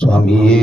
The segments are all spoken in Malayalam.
സ്വാമിയേ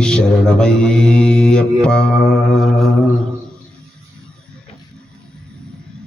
ശരണമയ്യപ്പ.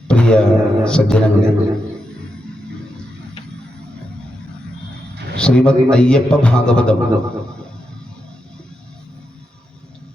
പ്രിയ സജ്ജനങ്ങളെ ശ്രീമദ് അയ്യപ്പ ഭാഗവതം.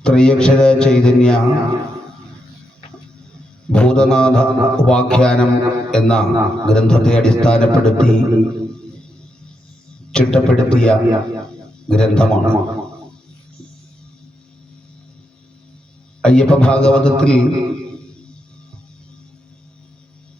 ത്രയക്ഷര ചൈതന്യ ഭൂതനാഥ ഉപാഖ്യാനം എന്ന ഗ്രന്ഥത്തെ അടിസ്ഥാനപ്പെടുത്തി ചിട്ടപ്പെടുത്തിയ ഗ്രന്ഥമാണ്. അയ്യപ്പ ഭാഗവതത്തിൽ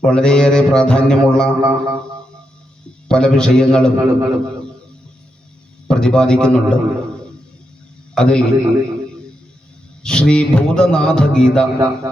വളരെയേറെ പ്രാധാന്യമുള്ള പല വിഷയങ്ങളും പ്രതിപാദിക്കുന്നുണ്ട്. അതിൽ ശ്രീ ഭൂതനാഥ ഗീത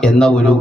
എന്ന ഒരു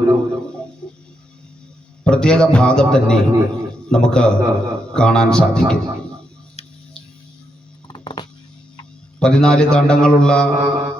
പ്രത്യേക ഭാഗം തന്നെ നമുക്ക് കാണാൻ സാധിക്കും. പതിനാല് കാണ്ഡങ്ങളുള്ള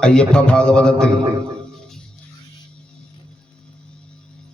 അയ്യപ്പ ഭാഗവതത്തിൽ.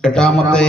എട്ടാമത്തെ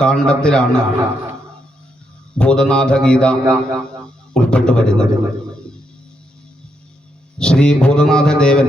കാണ്ഡത്തിലാണ് ഭൂതനാഥ ഗീത ഉൾപ്പെട്ടു വരുന്നത്. ശ്രീ ഭൂതനാഥ ദേവൻ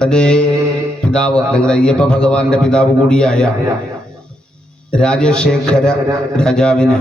തന്റെ പിതാവ് അല്ലെങ്കിൽ അയ്യപ്പ ഭഗവാന്റെ പിതാവ് കൂടിയായ രാജശേഖര രാജാവിന്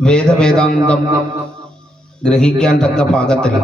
വേദവേദാന്തം ഗ്രഹിക്കാൻ തക്ക പാകത്തിൽ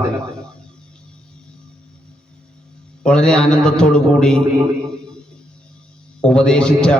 വളരെ ആനന്ദത്തോടു കൂടി ഉപദേശിച്ച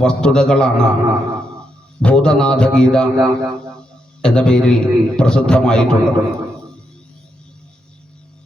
വസ്തുതകളാണ് ഭൂതനാഥഗീത എന്ന പേരിൽ പ്രസിദ്ധമായിട്ടുള്ളത്.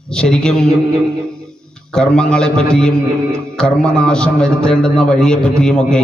ശരിക്കും കർമ്മങ്ങളെ പറ്റിയും കർമ്മനാശം വരുത്തേണ്ടുന്ന വഴിയെ പറ്റിയുമൊക്കെ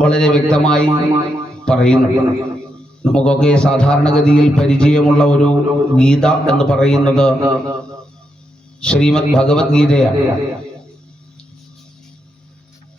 വളരെ വ്യക്തമായി പറയുന്നു. നമുക്കൊക്കെ സാധാരണഗതിയിൽ പരിചയമുള്ള ഒരു ഗീത എന്ന് പറയുന്നത് ശ്രീമദ് ഭഗവത്ഗീതയാണ്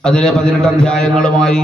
അതിലെ പതിനെട്ട് അധ്യായങ്ങളുമായി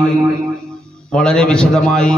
വളരെ വിശദമായി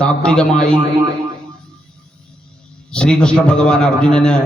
താത്വികമായി ശ്രീകൃഷ്ണ ഭഗവാൻ അർജുനന്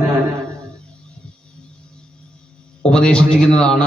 ഉപദേശിച്ചിരിക്കുന്നതാണ്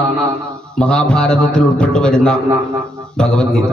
മഹാഭാരതത്തിൽ ഉൾപ്പെട്ടു വരുന്ന ഭഗവത്ഗീത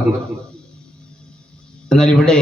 എന്നാൽ ഇവിടെ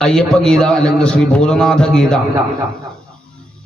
അയ്യപ്പ ഗീത അല്ലെങ്കിൽ ശ്രീ ഭൂതനാഥ ഗീത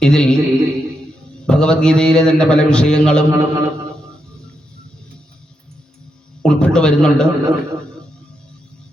ഇതിൽ ഭഗവത്ഗീതയിലെ തന്നെ പല വിഷയങ്ങളും ഉൾപ്പെട്ടു വരുന്നുണ്ട്.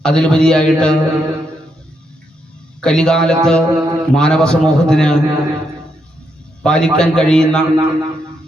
അതിലുപരിയായിട്ട് കലികാലത്ത് മാനവ സമൂഹത്തിന് പാലിക്കാൻ കഴിയുന്ന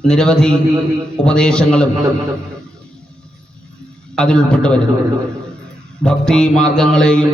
നിരവധി ഉപദേശങ്ങളും അതിൽ ഉൾപ്പെട്ടു വരുന്നു ഭക്തി മാർഗങ്ങളെയും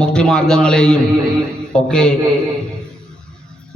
മുക്തിമാർഗങ്ങളെയും ഒക്കെ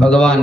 ഭഗവാൻ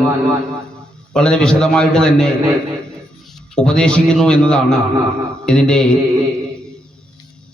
വളരെ വിശദമായിട്ട് തന്നെ ഉപദേശിക്കുന്നു എന്നതാണ് ഇതിന്റെ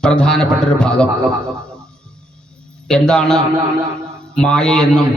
പ്രധാനപ്പെട്ട ഒരു ഭാഗം. എന്താണ് മായയെന്നും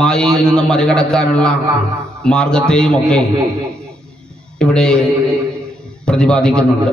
മായയിൽ നിന്നും മറികടക്കാനുള്ള മാർഗത്തെയും ഒക്കെ ഇവിടെ പ്രതിപാദിക്കുന്നുണ്ട്.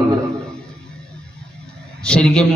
ശരിക്കും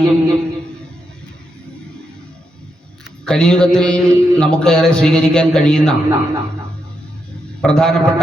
കലിയുഗത്തിൽ നമുക്കേറെ സ്വീകരിക്കാൻ കഴിയുന്ന പ്രധാനപ്പെട്ട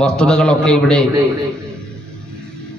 വസ്തുതകളൊക്കെ ഇവിടെ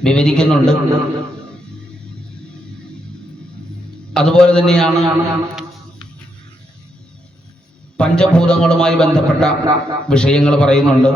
വിവരിക്കുന്നുണ്ട്. അതുപോലെ തന്നെയാണ് പഞ്ചഭൂതങ്ങളുമായി ബന്ധപ്പെട്ട വിഷയങ്ങൾ പറയുന്നുണ്ട്.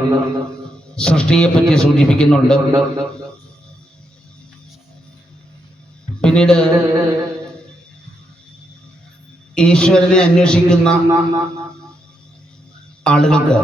സൃഷ്ടിയെപ്പറ്റി സൂചിപ്പിക്കുന്നുണ്ട്. പിന്നീട് ഈശ്വരനെ അന്വേഷിക്കുന്ന ആളുകൾക്ക്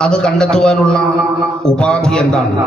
അത് കണ്ടെത്തുവാനുള്ള ഉപാധി എന്താണ്?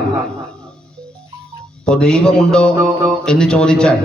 ഇപ്പൊ ദൈവമുണ്ടോ എന്ന് ചോദിച്ചാൽ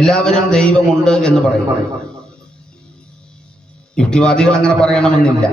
എല്ലാവരും ദൈവമുണ്ട് എന്ന് പറയും. യുക്തിവാദികൾ അങ്ങനെ പറയണമെന്നില്ല.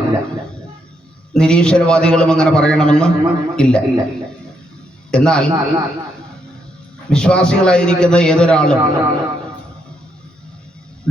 നിരീശ്വരവാദികളും അങ്ങനെ പറയണമെന്ന് ഇല്ല. എന്നാൽ വിശ്വാസികളായിരിക്കുന്ന ഏതൊരാളും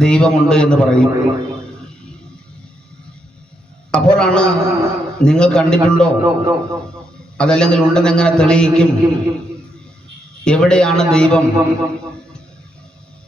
ദൈവമുണ്ട് എന്ന് പറയും. അപ്പോഴാണ് നിങ്ങൾ കണ്ടിട്ടുണ്ടോ? അതല്ലെങ്കിൽ ഉണ്ടെന്ന് എങ്ങനെ തെളിയിക്കും? എവിടെയാണ് ദൈവം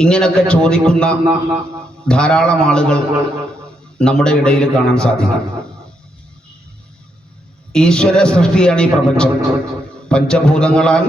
ഇങ്ങനൊക്കെ ചോദിക്കുന്ന ധാരാളം ആളുകൾ നമ്മുടെ ഇടയിൽ കാണാൻ സാധിക്കും. ഈശ്വര സൃഷ്ടിയാണ് ഈ പ്രപഞ്ചം. പഞ്ചഭൂതങ്ങളാൽ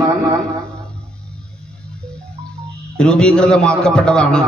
രൂപീകൃതമാക്കപ്പെട്ടതാണ്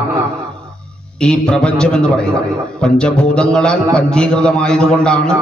ഈ പ്രപഞ്ചം എന്ന് പറയുക പഞ്ചഭൂതങ്ങളാൽ പഞ്ചീകൃതമായതുകൊണ്ടാണ്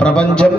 പ്രപഞ്ചം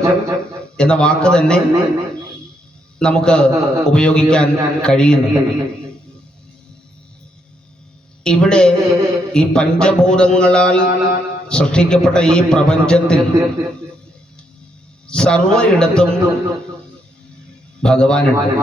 എന്ന വാക്ക് തന്നെ നമുക്ക് ഉപയോഗിക്കാൻ കഴിയുന്നത്. ഇവിടെ ഈ പഞ്ചഭൂതങ്ങളാൽ സൃഷ്ടിക്കപ്പെട്ട ഈ പ്രപഞ്ചത്തിൽ സർവയിടത്തും ഭഗവാനുണ്ട്.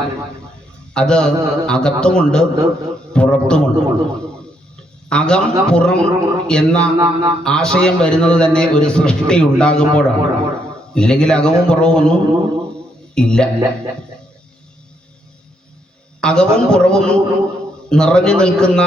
അത് അകത്തുമുണ്ട് പുറത്തുമുണ്ട്. അകം പുറം എന്ന ആശയം വരുന്നത് തന്നെ ഒരു സൃഷ്ടി ഉണ്ടാകുമ്പോഴാണ്. ഇല്ലെങ്കിൽ അകവും പുറവുമൊന്നും ഇല്ല. അകവും പുറവും നിറഞ്ഞു നിൽക്കുന്ന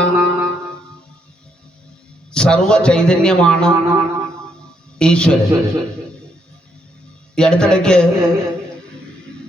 സർവ ചൈതന്യമാണ് ഈശ്വരൻ. ഈ അടുത്തിടയ്ക്ക്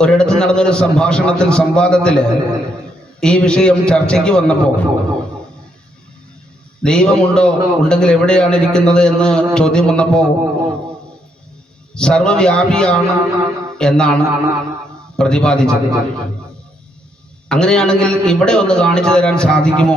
ഒരിടത്ത് നടന്നൊരു സംഭാഷണത്തിൽ സംവാദത്തിൽ ഈ വിഷയം ചർച്ചയ്ക്ക് വന്നപ്പോൾ ദൈവമുണ്ടോ ഉണ്ടെങ്കിൽ എവിടെയാണ് ഇരിക്കുന്നത് എന്ന് ചോദ്യം വന്നപ്പോൾ സർവവ്യാപിയാണ് എന്നാണ് പ്രതിപാദിച്ചത്. അങ്ങനെയാണെങ്കിൽ ഇവിടെ ഒന്ന് കാണിച്ചു തരാൻ സാധിക്കുമോ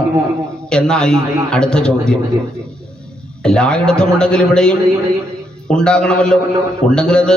എന്നായി അടുത്ത ചോദ്യം. എല്ലായിടത്തും ഉണ്ടെങ്കിൽ ഇവിടെയും ഉണ്ടാകണമല്ലോ. ഉണ്ടെങ്കിൽ അത്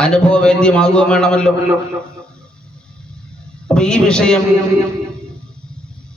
അനുഭവവേദ്യമാകുകയും വേണമല്ലോ. അപ്പൊ ഈ വിഷയം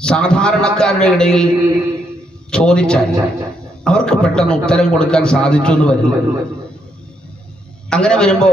സാധാരണക്കാരുടെ ഇടയിൽ ചോദിച്ചാൽ അവർക്ക് പെട്ടെന്ന് ഉത്തരം കൊടുക്കാൻ സാധിച്ചു എന്ന് വരില്ല. അങ്ങനെ വരുമ്പോ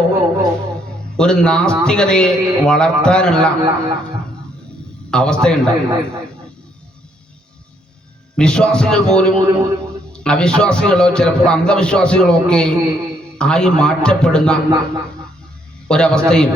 ഒരു നാസ്തികതയെ വളർത്താനുള്ള അവസ്ഥയുണ്ടായി വിശ്വാസികൾ പോലും അവിശ്വാസികളോ ചിലപ്പോൾ അന്ധവിശ്വാസികളോ ഒക്കെ ആയി മാറ്റപ്പെടുന്ന ഒരവസ്ഥയും.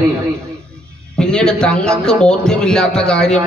പിന്നീട് തങ്ങൾക്ക് ബോധ്യമില്ലാത്ത കാര്യം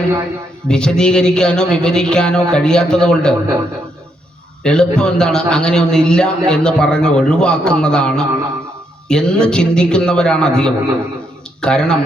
വിശദീകരിക്കാനോ വിവരിക്കാനോ കഴിയാത്തത് കൊണ്ട് എളുപ്പം എന്താണ് അങ്ങനെയൊന്നില്ല എന്ന് പറഞ്ഞ് ഒഴിവാക്കുന്നതാണ് എന്ന് ചിന്തിക്കുന്നവരാണ് അധികം കാരണം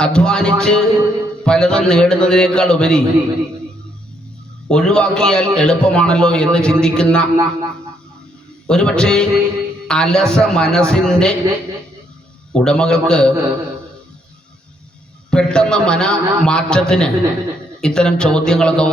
അധ്വാനിച്ച് പലതും നേടുന്നതിനേക്കാൾ ഉപരി ഒഴിവാക്കിയാൽ എളുപ്പമാണല്ലോ എന്ന് ചിന്തിക്കുന്ന ഒരുപക്ഷെ അലസ മനസ്സിന്റെ ഉടമകൾക്ക് പെട്ടെന്ന് മന മാറ്റത്തിന് ഇത്തരം ചോദ്യങ്ങളൊക്കെ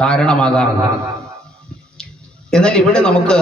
കാരണമാകാറുണ്ട്. എന്നാൽ ഇവിടെ നമുക്ക്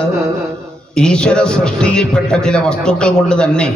ഈശ്വര സൃഷ്ടിയിൽപ്പെട്ട ചില വസ്തുക്കൾ കൊണ്ട് തന്നെ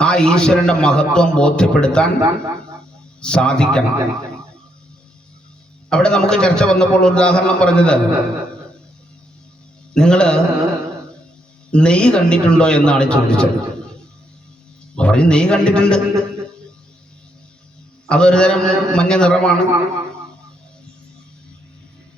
ആ ഈശ്വരന്റെ മഹത്വം ബോധ്യപ്പെടുത്താൻ സാധിക്കണം. അവിടെ നമുക്ക് ചർച്ച വന്നപ്പോൾ ഉദാഹരണം പറഞ്ഞത്. നിങ്ങൾ നെയ്യ് കണ്ടിട്ടുണ്ടോ എന്നാണ് ചോദിച്ചത്. പറഞ്ഞു നെയ്യ് കണ്ടിട്ടുണ്ട്. അതൊരു തരം മഞ്ഞ നിറമാണ്.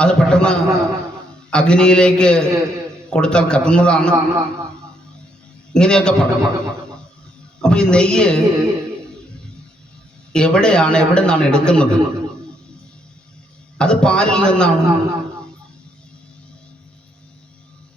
അത് പെട്ടെന്ന് അഗ്നിയിലേക്ക് കൊടുത്താൽ കത്തുന്നതാണ്. ഇങ്ങനെയൊക്കെ പറഞ്ഞു. അപ്പൊ ഈ നെയ്യ് എവിടെയാണ് എവിടെ നിന്നാണ് എടുക്കുന്നത്? അത് പാലിൽ നിന്നാണ്.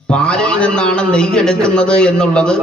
പാലിൽ നിന്നാണ് നെയ്യ് എടുക്കുന്നത് എന്നുള്ളത്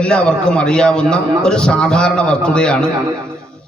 എല്ലാവർക്കും അറിയാവുന്ന ഒരു സാധാരണ വസ്തുതയാണ്.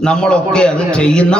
നമ്മളൊക്കെ അത് ചെയ്യുന്ന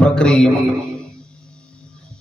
പ്രക്രിയയുമാണ്.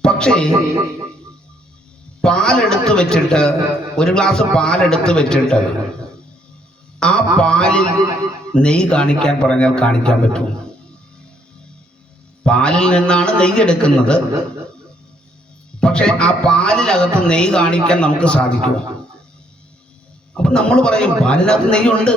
പക്ഷേ പാലെടുത്ത് വെച്ചിട്ട് ഒരു ഗ്ലാസ് പാലെടുത്ത് വെച്ചിട്ട് ആ പാലിൽ നെയ്യ് കാണിക്കാൻ പറഞ്ഞാൽ കാണിക്കാൻ പറ്റും. പാലിൽ നിന്നാണ് നെയ്യ് എടുക്കുന്നത്. പക്ഷെ ആ പാലിനകത്ത് നെയ്യ് കാണിക്കാൻ നമുക്ക് സാധിക്കും. അപ്പൊ നമ്മൾ പറയും പാലിനകത്ത് നെയ്യുണ്ട്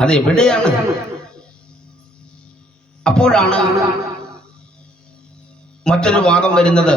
അത് എവിടെയാണ്? അപ്പോഴാണ് മറ്റൊരു വാദം വരുന്നത്.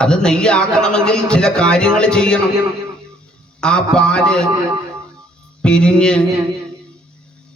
അത് നെയ്യാക്കണമെങ്കിൽ ചില കാര്യങ്ങൾ ചെയ്യണം. ആ പാൽ പിരിഞ്ഞ്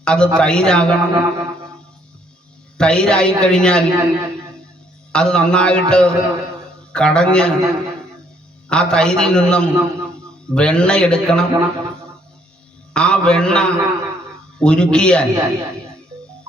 അത് തൈരാകണം. തൈരായി കഴിഞ്ഞാൽ അത് നന്നായിട്ട് കടഞ്ഞ് ആ തൈരിൽ നിന്നും വെണ്ണ എടുക്കണം. ആ വെണ്ണ ഉരുക്കിയാൽ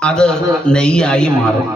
അത് നെയ്യായി മാറും.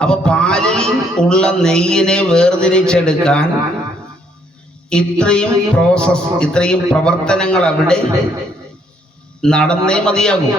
അപ്പൊ പാലിൽ ഉള്ള നെയ്യിനെ വേർതിരിച്ചെടുക്കാൻ ഇത്രയും പ്രോസസ് ഇത്രയും പ്രവർത്തനങ്ങൾ അവിടെ നടന്നേ മതിയാകൂ.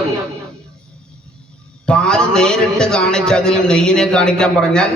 പാൽ നേരിട്ട് കാണിച്ച് അതിൽ നെയ്യിനെ കാണിക്കാൻ പറഞ്ഞാൽ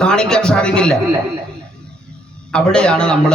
കാണിക്കാൻ സാധിക്കില്ല. അവിടെയാണ് നമ്മൾ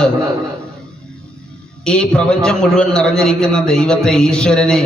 ഈ പ്രപഞ്ചം മുഴുവൻ നിറഞ്ഞിരിക്കുന്ന ദൈവത്തെ ഈശ്വരനെ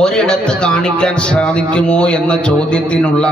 ഒരിടത്ത് കാണിക്കാൻ സാധിക്കുമോ എന്ന ചോദ്യത്തിനുള്ള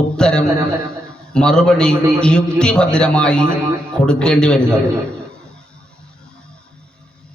ഉത്തരം മറുപടി യുക്തിഭദ്രമായി കൊടുക്കേണ്ടി വരുന്നത്.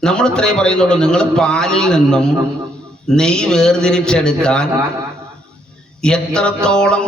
നമ്മൾ ഇത്രയും പറയുന്നുള്ളൂ നിങ്ങൾ പാലിൽ നിന്നും നെയ് വേർതിരിച്ചെടുക്കാൻ എത്രത്തോളം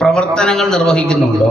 പ്രവർത്തനങ്ങൾ നിർവഹിക്കുന്നുണ്ടോ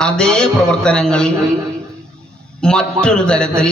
അതേ പ്രവർത്തനങ്ങൾ മറ്റൊരു തരത്തിൽ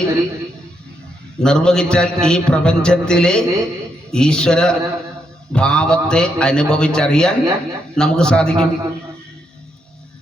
നിർവഹിച്ചാൽ ഈ പ്രപഞ്ചത്തിലെ ഈശ്വര ഭാവത്തെ അനുഭവിച്ചറിയാൻ നമുക്ക് സാധിക്കും.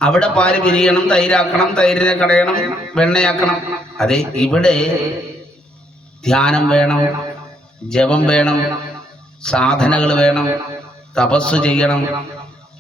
അവിടെ പാൽ പിരിയണം തൈരാക്കണം തൈരിനെ കടയണം വെണ്ണയാക്കണം. അതെ ഇവിടെ ധ്യാനം വേണം ജപം വേണം സാധനകൾ വേണം തപസ് ചെയ്യണം.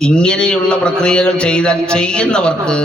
ഇങ്ങനെയുള്ള പ്രക്രിയകൾ ചെയ്താൽ ചെയ്യുന്നവർക്ക്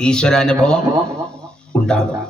ഈശ്വരാനുഭവം ഉണ്ടാകും.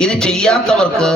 ഇത് ചെയ്യാത്തവർക്ക്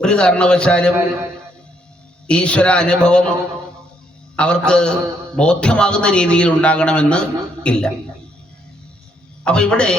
ഒരു കാരണവശാലും ഈശ്വര അനുഭവം അവർക്ക് ബോധ്യമാകുന്ന രീതിയിൽ ഉണ്ടാകണമെന്ന് ഇല്ല. അപ്പൊ ഇവിടെ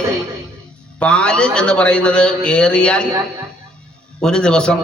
പാൽ എന്ന് പറയുന്നത് ഏറിയാൽ ഒരു ദിവസം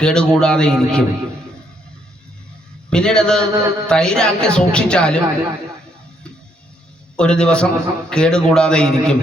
കേടുകൂടാതെ ഇരിക്കും. പിന്നീട് അത് തൈരാക്കി സൂക്ഷിച്ചാലും ഒരു ദിവസം കേടുകൂടാതെ ഇരിക്കും.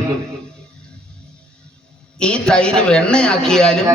ഈ തൈര് വെണ്ണയാക്കിയാലും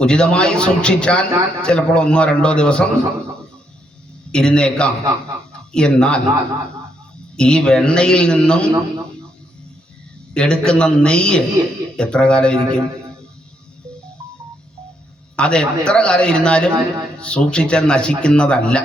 ഉചിതമായി സൂക്ഷിച്ചാൽ ചിലപ്പോൾ ഒന്നോ രണ്ടോ ദിവസം ഇരുന്നേക്കാം. എന്നാൽ ഈ വെണ്ണയിൽ നിന്നും എടുക്കുന്ന നെയ്യ് എത്ര കാലം ഇരിക്കും? അത് എത്ര കാലം ഇരുന്നാലും സൂക്ഷിച്ചാൽ നശിക്കുന്നതല്ല.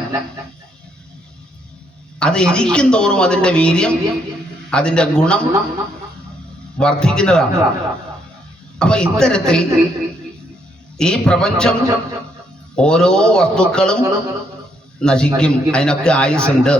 അത് ഇരിക്കും തോറും അതിന്റെ വീര്യം അതിന്റെ ഗുണം വർദ്ധിക്കുന്നതാണ്. അപ്പൊ ഇത്തരത്തിൽ ഈ പ്രപഞ്ചം ഓരോ വസ്തുക്കളും നശിക്കും. അതിനൊക്കെ ആയുസുണ്ട്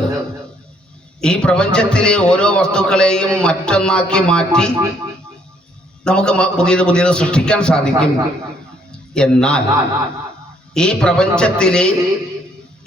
ഈ പ്രപഞ്ചത്തിലെ ഓരോ വസ്തുക്കളെയും മറ്റൊന്നാക്കി മാറ്റി നമുക്ക് പുതിയത് പുതിയത് സൃഷ്ടിക്കാൻ സാധിക്കും. എന്നാൽ ഈ പ്രപഞ്ചത്തിലെ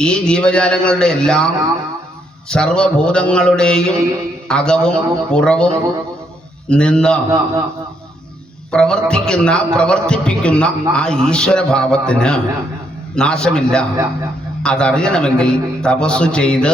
ഈ ജീവജാലങ്ങളുടെ എല്ലാം സർവഭൂതങ്ങളുടെയും അകവും പുറവും നിന്ന് പ്രവർത്തിക്കുന്ന പ്രവർത്തിപ്പിക്കുന്ന ആ ഈശ്വര ഭാവത്തിന് നാശമില്ല. അതറിയണമെങ്കിൽ തപസ്സു ചെയ്ത്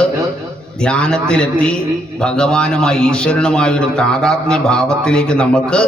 ധ്യാനത്തിലെത്തി ഭഗവാനുമായി ഈശ്വരനുമായ ഒരു താതാത്മ്യ ഭാവത്തിലേക്ക് നമുക്ക്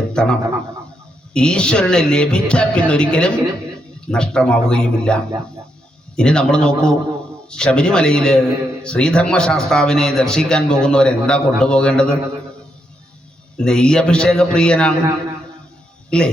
എത്തണം. ഈശ്വരനെ ലഭിച്ചാൽ പിന്നെ ഒരിക്കലും നഷ്ടമാവുകയുമില്ല. ഇനി നമ്മൾ നോക്കൂ ശബരിമലയിൽ ശ്രീധർമ്മശാസ്താവിനെ ദർശിക്കാൻ പോകുന്നവരെന്താ കൊണ്ടുപോകേണ്ടത്? നെയ്യഭിഷേക പ്രിയനാണ് ഇല്ലേ?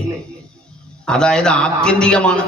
അതായത് ആത്യന്തികമാണ്.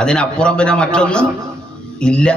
അതിനപ്പുറം പിന്നെ മറ്റൊന്ന് ഇല്ല.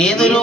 ഏതൊരു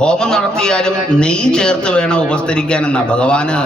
ഹോമം നടത്തിയാലും നെയ്യ് ചേർത്ത് വേണം ഉപസ്തരിക്കാനെന്ന ഭഗവാന്.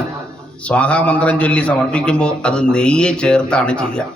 സ്വാഹാമന്ത്രം ചൊല്ലി സമർപ്പിക്കുമ്പോൾ അത് നെയ്യെ ചേർത്താണ് ചെയ്യുക.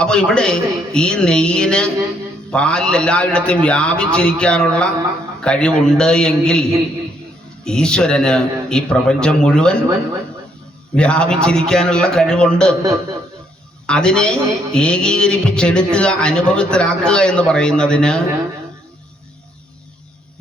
അപ്പോൾ ഇവിടെ ഈ നെയ്യിന് പാലിൽ എല്ലായിടത്തും വ്യാപിച്ചിരിക്കാനുള്ള കഴിവുണ്ട് എങ്കിൽ ഈശ്വരന് ഈ പ്രപഞ്ചം മുഴുവൻ വ്യാപിച്ചിരിക്കാനുള്ള കഴിവുണ്ട്. അതിനെ ഏകീകരിപ്പിച്ചെടുക്കുക അനുഭവത്തിലാക്കുക എന്ന് പറയുന്നതിന്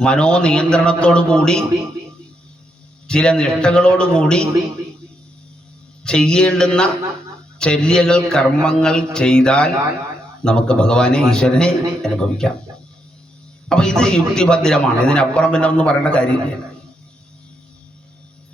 മനോനിയന്ത്രണത്തോടു കൂടി ചില നിഷ്ഠകളോടുകൂടി ചെയ്യേണ്ടുന്ന ചര്യകൾ കർമ്മങ്ങൾ ചെയ്താൽ നമുക്ക് ഭഗവാനെ ഈശ്വരനെ അനുഭവിക്കാം. അപ്പൊ ഇത് യുക്തിഭദ്രമാണ്. ഇതിനപ്പുറം പിന്നെ ഒന്നും പറയേണ്ട കാര്യമില്ല.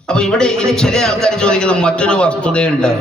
അപ്പൊ ഇവിടെ ഇനി ചില ആൾക്കാർ ചോദിക്കുന്ന മറ്റൊരു വസ്തുതയുണ്ട്.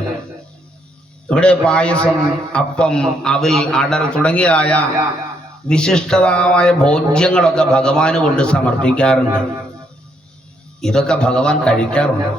ഇവിടെ പായസം അപ്പം അവിൽ അടർ തുടങ്ങിയായ വിശിഷ്ടമായ ഭോജ്യങ്ങളൊക്കെ ഭഗവാന് കൊണ്ട് സമർപ്പിക്കാറുണ്ട്. ഇതൊക്കെ ഭഗവാൻ കഴിക്കാറുണ്ട്.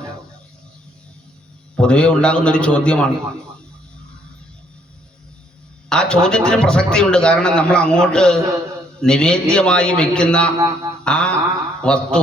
പൊതുവെ ഉണ്ടാകുന്ന ഒരു ചോദ്യമാണ്. ആ ചോദ്യത്തിന് പ്രസക്തിയുണ്ട്. കാരണം നമ്മൾ അങ്ങോട്ട് നിവേദ്യമായി വെക്കുന്ന ആ വസ്തു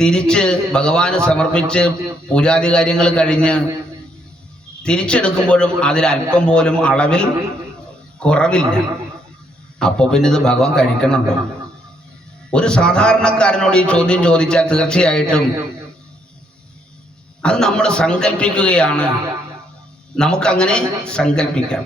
തിരിച്ച് ഭഗവാന് സമർപ്പിച്ച് പൂജാതി കാര്യങ്ങൾ കഴിഞ്ഞ് തിരിച്ചെടുക്കുമ്പോഴും അതിൽ അല്പം പോലും അളവിൽ കുറവില്ല. അപ്പോൾ പിന്നെ ഇത് ഭഗവാൻ കഴിക്കണുണ്ടോ? ഒരു സാധാരണക്കാരനോട് ഈ ചോദ്യം ചോദിച്ചാൽ തീർച്ചയായിട്ടും അത് നമ്മൾ സങ്കല്പിക്കുകയാണ് നമുക്കങ്ങനെ സങ്കല്പിക്കാം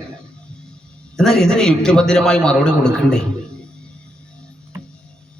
എന്നാൽ ഇതിന് യുക്തിഭദ്രമായി മറുപടി കൊടുക്കണ്ടേ?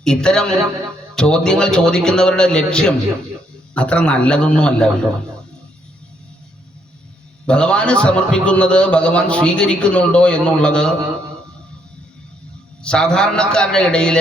ഇത്തരം ചോദ്യങ്ങൾ ചോദിക്കുന്നവരുടെ ലക്ഷ്യം അത്ര നല്ലതൊന്നുമല്ല കേട്ടോ. ഭഗവാന് സമർപ്പിക്കുന്നത് ഭഗവാൻ സ്വീകരിക്കുന്നുണ്ടോ എന്നുള്ളത് സാധാരണക്കാരുടെ ഇടയിൽ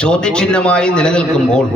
ചോദ്യചിഹ്നമായി നിലനിൽക്കുമ്പോൾ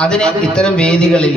അതിന് ഇത്തരം വേദികളിൽ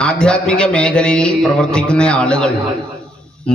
ആധ്യാത്മിക മേഖലയിൽ പ്രവർത്തിക്കുന്ന ആളുകൾ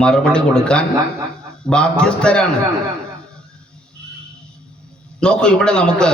മറുപടി കൊടുക്കാൻ ബാധ്യസ്ഥരാണ്. നോക്കൂ ഇവിടെ നമുക്ക്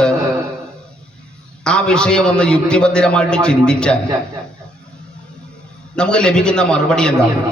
ആ വിഷയം ഒന്ന് യുക്തിഭദ്രമായിട്ട് ചിന്തിച്ചാൽ നമുക്ക് ലഭിക്കുന്ന മറുപടി എന്താണ്?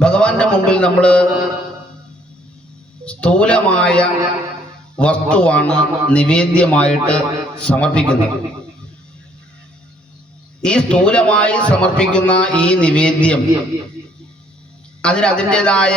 ഭഗവാന്റെ മുമ്പിൽ നമ്മൾ സ്ഥൂലമായ വസ്തുവാണ് നിവേദ്യമായിട്ട് സമർപ്പിക്കുന്നത്. ഈ സ്ഥൂലമായി സമർപ്പിക്കുന്ന ഈ നിവേദ്യം അതിന് അതിന്റെതായ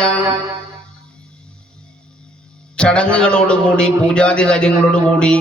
ചടങ്ങുകളോടുകൂടി പൂജാതി കാര്യങ്ങളോടുകൂടി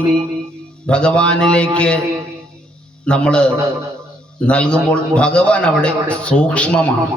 ഭഗവാനിലേക്ക് നമ്മൾ നൽകുമ്പോൾ ഭഗവാൻ അവിടെ സൂക്ഷ്മമാണ്.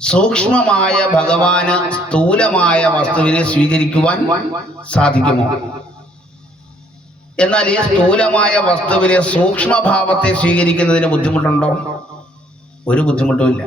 സൂക്ഷ്മമായ ഭഗവാന് സ്ഥൂലമായ വസ്തുവിനെ സ്വീകരിക്കുവാൻ സാധിക്കുമോ? എന്നാൽ ഈ സ്ഥൂലമായ വസ്തുവിനെ സൂക്ഷ്മഭാവത്തെ സ്വീകരിക്കുന്നതിന് ബുദ്ധിമുട്ടുണ്ടോ? ഒരു ബുദ്ധിമുട്ടുമില്ല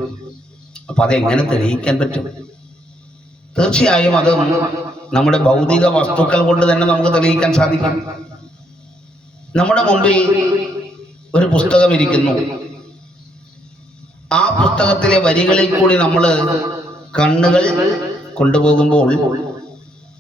അപ്പൊ അതെങ്ങനെ തെളിയിക്കാൻ പറ്റും? തീർച്ചയായും അത് നമ്മുടെ ഭൗതിക വസ്തുക്കൾ കൊണ്ട് തന്നെ നമുക്ക് തെളിയിക്കാൻ സാധിക്കും. നമ്മുടെ മുമ്പിൽ ഒരു പുസ്തകം ഇരിക്കുന്നു. ആ പുസ്തകത്തിലെ വരികളിൽ കൂടി നമ്മൾ കണ്ണുകൾ കൊണ്ടുപോകുമ്പോൾ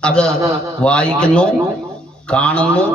അത് വായിക്കുന്നു കാണുന്നു.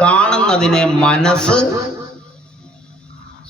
കാണുന്നതിനെ മനസ്സ്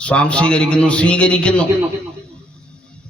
സ്വാംശീകരിക്കുന്നു സ്വീകരിക്കുന്നു.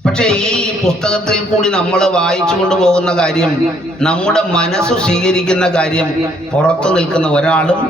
പക്ഷേ ഈ പുസ്തകത്തിൽ കൂടി നമ്മൾ വായിച്ചു കൊണ്ടുപോകുന്ന കാര്യം നമ്മുടെ മനസ്സ് സ്വീകരിക്കുന്ന കാര്യം പുറത്തു നിൽക്കുന്ന ഒരാളും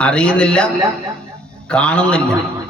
അറിയുന്നില്ല കാണുന്നില്ല.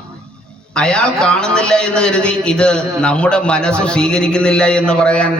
അയാൾ കാണുന്നില്ല എന്ന് കരുതി ഇത് നമ്മുടെ മനസ്സ് സ്വീകരിക്കുന്നില്ല എന്ന് പറയാൻ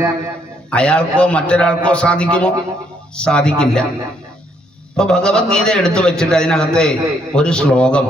അയാൾക്കോ മറ്റൊരാൾക്കോ സാധിക്കുമോ? സാധിക്കില്ല. ഇപ്പൊ ഭഗവത്ഗീത എടുത്തു വെച്ചിട്ട് അതിനകത്തെ ഒരു ശ്ലോകം.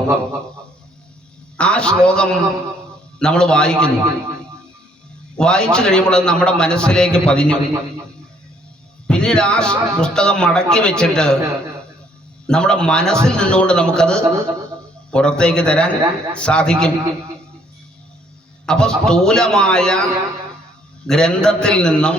ആ ശ്ലോകം നമ്മൾ വായിക്കുന്നു. വായിച്ചു കഴിയുമ്പോൾ അത് നമ്മുടെ മനസ്സിലേക്ക് പതിഞ്ഞു. പിന്നീട് ആ പുസ്തകം മടക്കി വെച്ചിട്ട് നമ്മുടെ മനസ്സിൽ നിന്നുകൊണ്ട് നമുക്കത് പുറത്തേക്ക് തരാൻ സാധിക്കും. അപ്പൊ സ്ഥൂലമായ ഗ്രന്ഥത്തിൽ നിന്നും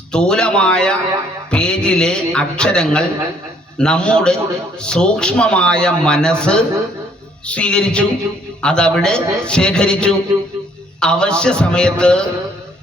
സ്ഥൂലമായ പേജിലെ അക്ഷരങ്ങൾ നമ്മുടെ സൂക്ഷ്മമായ മനസ്സ് സ്വീകരിച്ചു അതവിടെ ശേഖരിച്ചു. അവശ്യ സമയത്ത്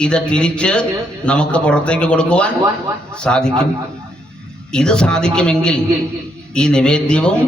ഇത് തിരിച്ച് നമുക്ക് പുറത്തേക്ക് കൊടുക്കുവാൻ സാധിക്കും. ഇത് സാധിക്കുമെങ്കിൽ ഈ നിവേദ്യവും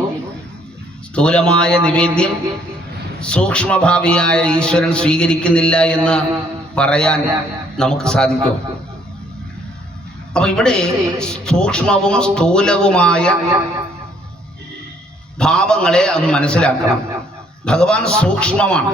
സ്ഥൂലമായ നിവേദ്യം സൂക്ഷ്മഭാവിയായ ഈശ്വരൻ സ്വീകരിക്കുന്നില്ല എന്ന് പറയാൻ നമുക്ക് സാധിക്കും. അപ്പൊ ഇവിടെ സൂക്ഷ്മവും സ്ഥൂലവുമായ ഭാവങ്ങളെ ഒന്ന് മനസ്സിലാക്കണം. ഭഗവാൻ സൂക്ഷ്മമാണ്.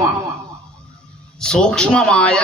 സൂക്ഷ്മമായ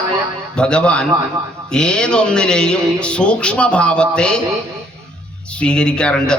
ഭഗവാൻ ഏതൊന്നിലെയും സൂക്ഷ്മഭാവത്തെ സ്വീകരിക്കാറുണ്ട്.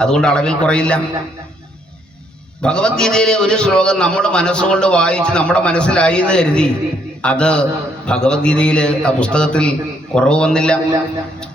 അതുകൊണ്ട് അളവിൽ കുറയില്ല. ഭഗവത്ഗീതയിലെ ഒരു ശ്ലോകം നമ്മുടെ മനസ്സുകൊണ്ട് വായിച്ച് നമ്മുടെ മനസ്സിലായി എന്ന് കരുതി. അത് ഭഗവത്ഗീതയിൽ ആ പുസ്തകത്തിൽ കുറവ് വന്നില്ല.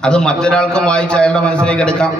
അത് മറ്റൊരാൾക്കും വായിച്ച് അയാളുടെ മനസ്സിലേക്ക് എടുക്കാം.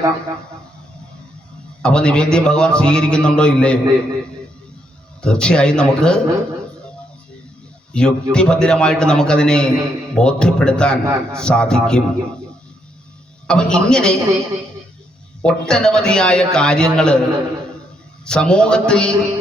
അപ്പൊ നിവേദ്യം ഭഗവാൻ സ്വീകരിക്കുന്നുണ്ടോ ഇല്ലേ തീർച്ചയായും നമുക്ക് യുക്തിഭദ്രമായിട്ട് നമുക്കതിനെ ബോധ്യപ്പെടുത്താൻ സാധിക്കും. അപ്പൊ ഇങ്ങനെ ഒട്ടനവധിയായ കാര്യങ്ങൾ സമൂഹത്തിൽ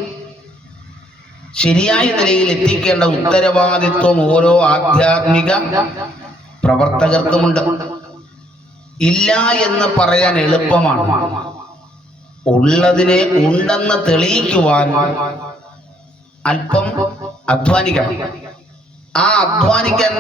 ശരിയായ നിലയിൽ എത്തിക്കേണ്ട ഉത്തരവാദിത്വം ഓരോ ആധ്യാത്മിക പ്രവർത്തകർക്കുമുണ്ട്. ഇല്ല എന്ന് പറയാൻ എളുപ്പമാണ്. ഉള്ളതിനെ ഉണ്ടെന്ന് തെളിയിക്കുവാൻ അല്പം അധ്വാനിക്കണം. ആ അധ്വാനിക്കാൻ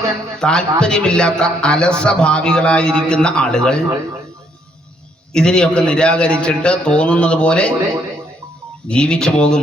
താല്പര്യമില്ലാത്ത അലസഭാവികളായിരിക്കുന്ന ആളുകൾ ഇതിനെയൊക്കെ നിരാകരിച്ചിട്ട് തോന്നുന്നത് പോലെ ജീവിച്ചു പോകും.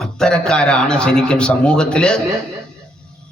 അത്തരക്കാരാണ് ശരിക്കും സമൂഹത്തിൽ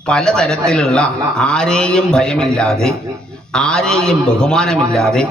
പലതരത്തിലുള്ള ആരെയും ഭയമില്ലാതെ ആരെയും ബഹുമാനമില്ലാതെ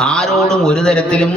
ആരോടും ഒരു തരത്തിലും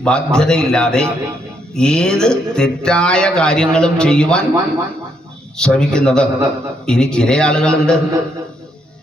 ബാധ്യതയില്ലാതെ ഏത് തെറ്റായ കാര്യങ്ങളും ചെയ്യുവാൻ ശ്രമിക്കുന്നത് ഇനി ചില ആളുകളുണ്ട്.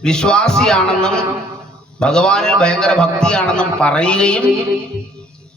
വിശ്വാസിയാണെന്നും ഭഗവാനിൽ ഭയങ്കര ഭക്തിയാണെന്നും പറയുകയും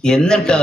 എന്നിട്ട്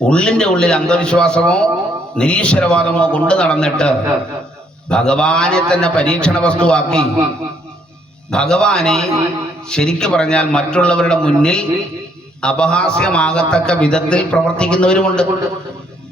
ഉള്ളിന്റെ ഉള്ളിൽ അന്ധവിശ്വാസമോ നിരീശ്വരവാദമോ കൊണ്ടു നടന്നിട്ട് ഭഗവാനെ തന്നെ പരീക്ഷണ വസ്തുവാക്കി ഭഗവാനെ ശരിക്കു പറഞ്ഞാൽ മറ്റുള്ളവരുടെ മുന്നിൽ അപഹാസ്യമാകത്തക്ക വിധത്തിൽ പ്രവർത്തിക്കുന്നവരുമുണ്ട്.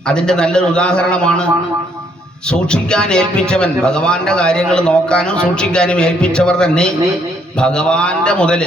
അതിന്റെ നല്ലൊരു ഉദാഹരണമാണ് സൂക്ഷിക്കാൻ ഏൽപ്പിച്ചവൻ. ഭഗവാന്റെ കാര്യങ്ങൾ നോക്കാനും സൂക്ഷിക്കാനും ഏൽപ്പിച്ചവർ തന്നെ ഭഗവാന്റെ മുതൽ.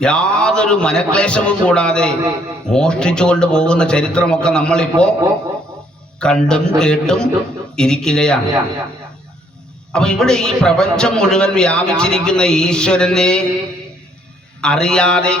യാതൊരു മനക്ലേശവും കൂടാതെ മോഷ്ടിച്ചു കൊണ്ടുപോകുന്ന ചരിത്രമൊക്കെ നമ്മളിപ്പോ കണ്ടും കേട്ടും ഇരിക്കുകയാണ്. അപ്പൊ ഇവിടെ ഈ പ്രപഞ്ചം മുഴുവൻ വ്യാപിച്ചിരിക്കുന്ന ഈശ്വരനെ അറിയാതെ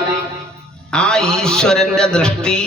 ആ ഈശ്വരന്റെ ദൃഷ്ടി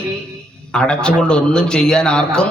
അടച്ചുകൊണ്ട് ഒന്നും ചെയ്യാൻ ആർക്കും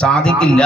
സാധിക്കില്ല.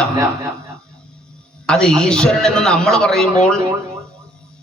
അത് ഈശ്വരൻ എന്ന് നമ്മൾ പറയുമ്പോൾ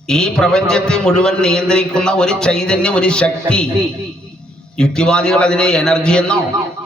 ഈ പ്രപഞ്ചത്തെ മുഴുവൻ നിയന്ത്രിക്കുന്ന ഒരു ചൈതന്യം ഒരു ശക്തി. യുക്തിവാദികൾ അതിനെ എനർജി എന്നോ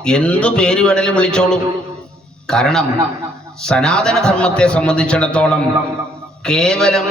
എന്തു പേര് വേണേലും വിളിച്ചോളൂ. കാരണം സനാതന ധർമ്മത്തെ സംബന്ധിച്ചിടത്തോളം കേവലം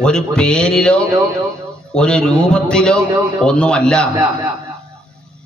ഒരു പേരിലോ ഒരു രൂപത്തിലോ ഒന്നുമല്ല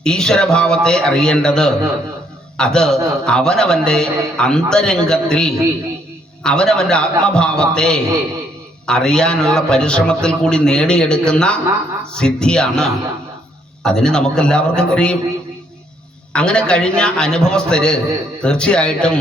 ഈശ്വരഭാവത്തെ അറിയേണ്ടത്. അത് അവനവന്റെ അന്തരംഗത്തിൽ അവനവന്റെ ആത്മഭാവത്തെ അറിയാനുള്ള പരിശ്രമത്തിൽ കൂടി നേടിയെടുക്കുന്ന സിദ്ധിയാണ്. അതിന് നമുക്ക് എല്ലാവർക്കും കഴിയും. അങ്ങനെ കഴിഞ്ഞ അനുഭവസ്ഥര് തീർച്ചയായിട്ടും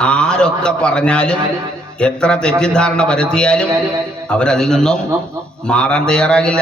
ആരൊക്കെ പറഞ്ഞാലും എത്ര തെറ്റിദ്ധാരണ വരുത്തിയാലും അവരതിൽ നിന്നും മാറാൻ തയ്യാറാകില്ല.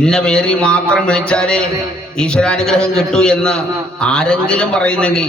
ഇന്ന പേരിൽ മാത്രം വിളിച്ചാലേ ഈശ്വരാനുഗ്രഹം കിട്ടൂ എന്ന് ആരെങ്കിലും പറയുന്നെങ്കിൽ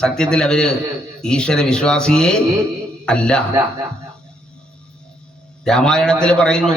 സത്യത്തിൽ അവർ ഈശ്വര വിശ്വാസിയേ അല്ല. രാമായണത്തിൽ പറയുന്നു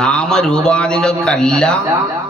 നാമരൂപാദികൾക്കല്ല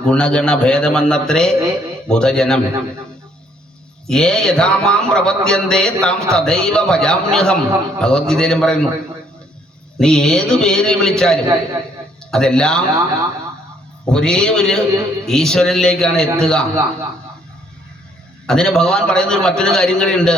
ഗുണഗണ ഭേദമെന്നത്രേ ബുധജനം. ഏ യഥാമാം പ്രപദ്യന്തേ താം തഥൈവ ഭജാമ്യഹം ഭഗവത്ഗീതയിലും പറയുന്നു നീ ഏതു പേരിൽ വിളിച്ചാലും അതെല്ലാം ഒരേ ഒരു ഈശ്വരനിലേക്കാണ് എത്തുക. അതിന് ഭഗവാൻ പറയുന്ന ഒരു മറ്റൊരു കാര്യം കൂടിയുണ്ട്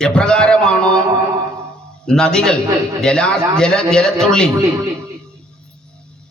എപ്രകാരമാണോ നദികൾ ജലാ ജല ജലത്തുള്ളി.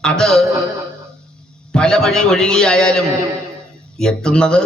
അത് പല വഴി ഒഴുകിയായാലും എത്തുന്നത്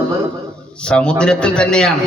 സമുദ്രത്തിൽ തന്നെയാണ്.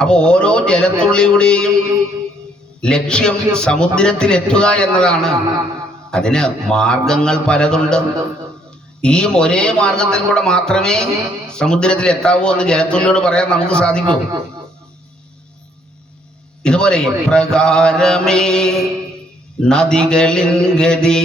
അപ്പോൾ ഓരോ ജലത്തുള്ളിയുടെയും ലക്ഷ്യം സമുദ്രത്തിൽ എത്തുക എന്നതാണ്. അതിന് മാർഗങ്ങൾ പലതുണ്ട്. ഈ ഒരേ മാർഗത്തിൽ കൂടെ മാത്രമേ സമുദ്രത്തിൽ എത്താവൂ എന്ന് ജലത്തുള്ളിയോട് പറയാൻ നമുക്ക് സാധിക്കൂ. ഇതുപോലെ പ്രകാരമേ നദികളിൻ ഗതി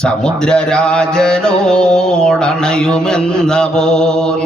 സമുദ്രരാജനോടണയുമെന്ന പോൽ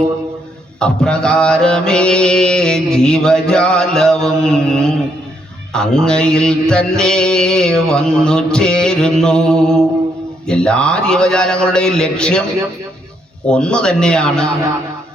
അപ്രകാരമേ ജീവജാലവും അങ്ങയിൽ തന്നെ വന്നു ചേരുന്നു. എല്ലാ ജീവജാലങ്ങളുടെയും ലക്ഷ്യം ഒന്ന് തന്നെയാണ്.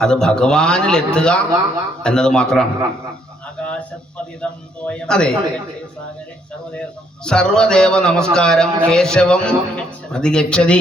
അത് ഭഗവാനിൽ എത്തുക എന്നത് മാത്രമാണ്. അതെ. സർവദേവ നമസ്കാരം കേശവം പ്രതിഗച്ഛതി.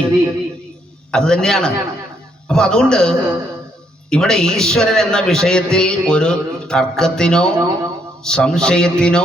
അത് തന്നെയാണ്. അപ്പൊ അതുകൊണ്ട് ഇവിടെ ഈശ്വരൻ എന്ന വിഷയത്തിൽ ഒരു തർക്കത്തിനോ സംശയത്തിനോ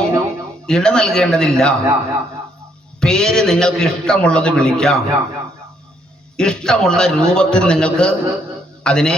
ഇട നൽകേണ്ടതില്ല. പേര് നിങ്ങൾക്ക് ഇഷ്ടമുള്ളത് വിളിക്കാം. ഇഷ്ടമുള്ള രൂപത്തിൽ നിങ്ങൾക്ക് അതിനെ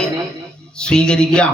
സ്വീകരിക്കാം.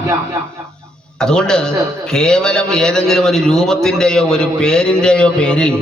അതുകൊണ്ട് കേവലം ഏതെങ്കിലും ഒരു രൂപത്തിന്റെയോ ഒരു പേരിന്റെയോ പേരിൽ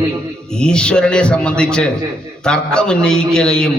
ഈശ്വരനെ സംബന്ധിച്ച് തർക്കമുന്നയിക്കുകയും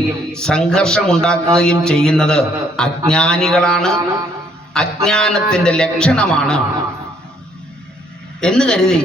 സംഘർഷമുണ്ടാക്കുകയും ചെയ്യുന്നത് അജ്ഞാനികളാണ്. അജ്ഞാനത്തിന്റെ ലക്ഷണമാണ് എന്ന് കരുതി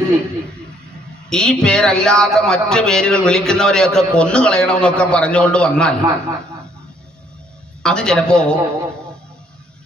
ഈ പേരല്ലാത്ത മറ്റു പേരുകൾ വിളിക്കുന്നവരെയൊക്കെ കൊന്നുകളയണമെന്നൊക്കെ പറഞ്ഞുകൊണ്ട് വന്നാൽ അത് ചിലപ്പോ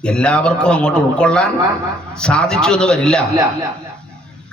എല്ലാവർക്കും അങ്ങോട്ട് ഉൾക്കൊള്ളാൻ സാധിച്ചു എന്ന് വരില്ല.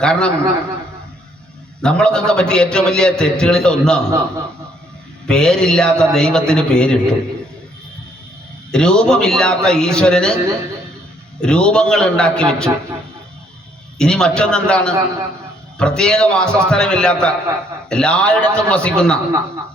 കാരണം നമ്മളൊക്കെ പറ്റിയ ഏറ്റവും വലിയ തെറ്റുകളിൽ ഒന്ന് പേരില്ലാത്ത ദൈവത്തിന് പേരിട്ടു. രൂപമില്ലാത്ത ഈശ്വരന് രൂപങ്ങൾ ഉണ്ടാക്കി വെച്ചു. ഇനി മറ്റൊന്നെന്താണ്? പ്രത്യേക വാസസ്ഥലമില്ലാത്ത എല്ലായിടത്തും വസിക്കുന്ന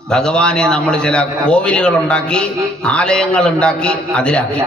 ഭഗവാനെ നമ്മൾ ചില കോവിലുകൾ ഉണ്ടാക്കി ആലയങ്ങൾ ഉണ്ടാക്കി അതിലാക്കി.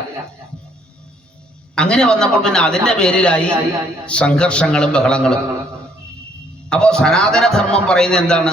അങ്ങനെ വന്നപ്പോൾ പിന്നെ അതിന്റെ പേരിലായി സംഘർഷങ്ങളും ബഹളങ്ങളും. അപ്പോ സനാതനധർമ്മം പറയുന്നത് എന്താണ്?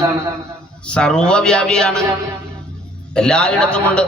സർവവ്യാപിയാണ്. എല്ലായിടത്തും ഉണ്ട്.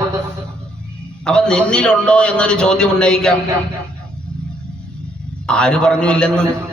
അപ്പൊ നിന്നിലുണ്ടോ എന്നൊരു ചോദ്യം ഉന്നയിക്കാം. ആര് പറഞ്ഞു ഇല്ലെന്ന്?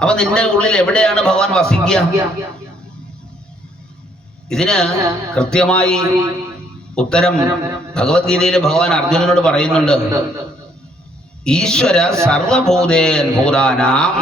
അപ്പൊ നിന്റെ ഉള്ളിൽ എവിടെയാണ് ഭഗവാൻ വസിക്കുക? ഇതിന് കൃത്യമായി ഉത്തരം ഭഗവത്ഗീതയിൽ ഭഗവാൻ അർജുനനോട് പറയുന്നുണ്ട്. ഈശ്വര സർവഭൂതേൻ ഭൂതാനാം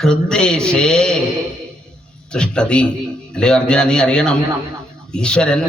ഹൃദ്ദേശേ തിഷ്ടതി അല്ലേ അർജുന നീ അറിയണം. ഈശ്വരൻ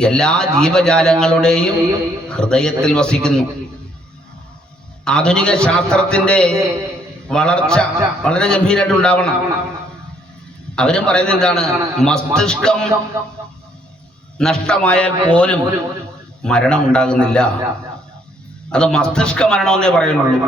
എല്ലാ ജീവജാലങ്ങളുടെയും ഹൃദയത്തിൽ വസിക്കുന്നു. ആധുനിക ശാസ്ത്രത്തിന്റെ വളർച്ച വളരെ ഗംഭീരമായിട്ട് ഉണ്ടാവണം. അവരും പറയുന്നത് എന്താണ്? മസ്തിഷ്കം നഷ്ടമായാൽ പോലും മരണം ഉണ്ടാകുന്നില്ല. അത് മസ്തിഷ്ക മരണമെന്നേ പറയുന്നുള്ളൂ.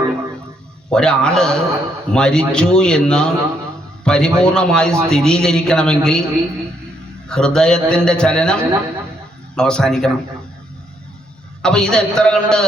ഒരാൾ മരിച്ചു എന്ന് പരിപൂർണമായി സ്ഥിരീകരിക്കണമെങ്കിൽ ഹൃദയത്തിന്റെ ചലനം അവസാനിക്കണം. അപ്പൊ ഇത് എത്ര കണ്ട്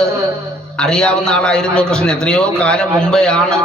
അറിയാവുന്ന ആളായിരുന്നു കൃഷ്ണൻ. എത്രയോ കാലം മുമ്പെയാണ്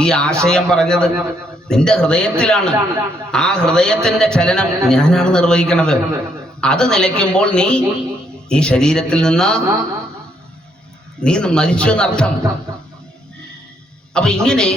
ഈ ആശയം പറഞ്ഞത്. നിന്റെ ഹൃദയത്തിലാണ്. ആ ഹൃദയത്തിന്റെ ചലനം ഞാനാണ് നിർവഹിക്കുന്നത് അത് നിലയ്ക്കുമ്പോൾ നീ ഈ ശരീരത്തിൽ നിന്ന് നീ മരിച്ചു എന്നർത്ഥം. അപ്പൊ ഇങ്ങനെ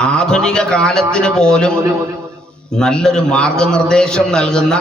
ആധുനിക കാലത്തിന് പോലും നല്ലൊരു മാർഗനിർദ്ദേശം നൽകുന്ന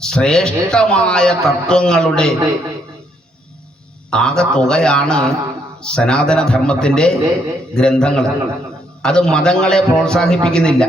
ശ്രേഷ്ഠമായ തത്വങ്ങളുടെ ആകത്തുകയാണ് സനാതന ധർമ്മത്തിന്റെ ഗ്രന്ഥങ്ങൾ. അത് മതങ്ങളെ പ്രോത്സാഹിപ്പിക്കുന്നില്ല.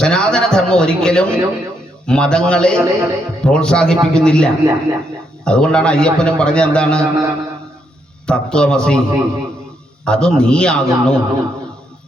സനാതനധർമ്മം ഒരിക്കലും മതങ്ങളെ പ്രോത്സാഹിപ്പിക്കുന്നില്ല. അതുകൊണ്ടാണ് അയ്യപ്പനും പറഞ്ഞത് എന്താണ്? തത്വമസി. അത് നീയാകുന്നു.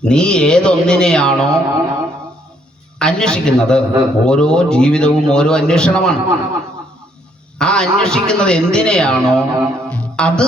നീ ഏതൊന്നിനെയാണോ അന്വേഷിക്കുന്നത്? ഓരോ ജീവിതവും ഓരോ അന്വേഷണമാണ്. ആ അന്വേഷിക്കുന്നത് എന്തിനെയാണോ? അത്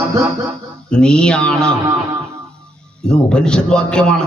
നീയാണ്. ഇത് ഉപനിഷത് വാക്യമാണ്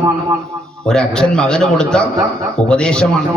ഒരച്ഛൻ മകന് കൊടുത്ത ഉപദേശമാണ്.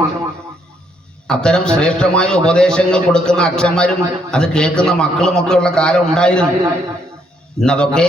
അത്തരം ശ്രേഷ്ഠമായ ഉപദേശങ്ങൾ കൊടുക്കുന്ന അച്ഛന്മാരും അത് കേൾക്കുന്ന മക്കളും ഒക്കെ ഉള്ള കാലം ഉണ്ടായിരുന്നു. ഇന്നതൊക്കെ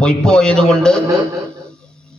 പൊയ്പോയത് കൊണ്ട്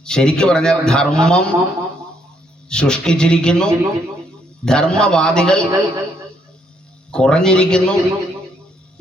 ശരിക്കു പറഞ്ഞാൽ ധർമ്മം ശുഷ്കിച്ചിരിക്കുന്നു. ധർമ്മവാദികൾ കുറഞ്ഞിരിക്കുന്നു.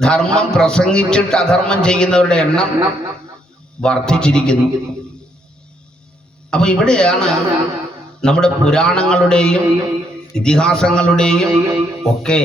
ധർമ്മം പ്രസംഗിച്ചിട്ട് അധർമ്മം ചെയ്യുന്നവരുടെ എണ്ണം വർദ്ധിച്ചിരിക്കുന്നു. അപ്പൊ ഇവിടെയാണ് നമ്മുടെ പുരാണങ്ങളുടെയും ഇതിഹാസങ്ങളുടെയും ഒക്കെ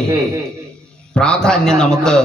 പ്രാധാന്യം നമുക്ക്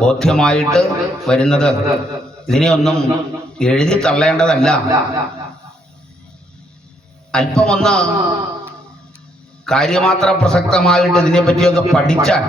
ബോധ്യമായിട്ട് വരുന്നത്. ഇതിനെ ഒന്നും എഴുതി തള്ളേണ്ടതല്ല. അല്പമൊന്ന് കാര്യമാത്ര പ്രസക്തമായിട്ട് ഇതിനെപ്പറ്റിയൊക്കെ പഠിച്ചാൽ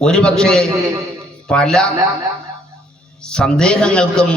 ഒരുപക്ഷെ പല സന്ദേഹങ്ങൾക്കും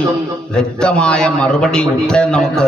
വ്യക്തമായ മറുപടി ഉത്തരം നമുക്ക്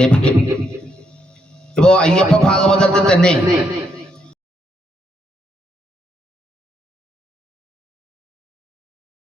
ലഭിക്കും. ഇപ്പോ അയ്യപ്പ ഭാഗവതത്തിൽ തന്നെ